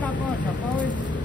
大包、小包。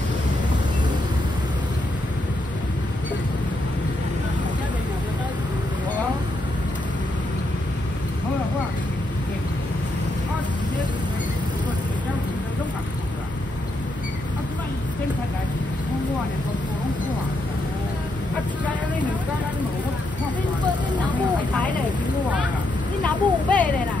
về này này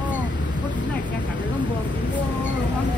Ồ, có thứ này kẹt cả cái lông buồn Ồ, không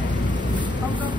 Không, không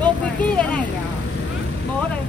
Bộ quý kia đây này Bố đây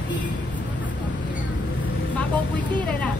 Mà bộ quý kia đây này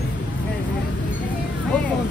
Bố còn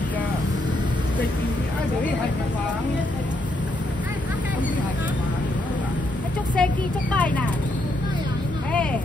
Tịch ai đấy hành phá Seki chokkay nè Ê.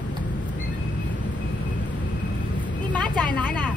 Đi má chạy nãy nè.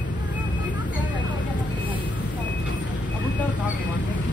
Hãy subscribe cho kênh Ghiền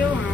still.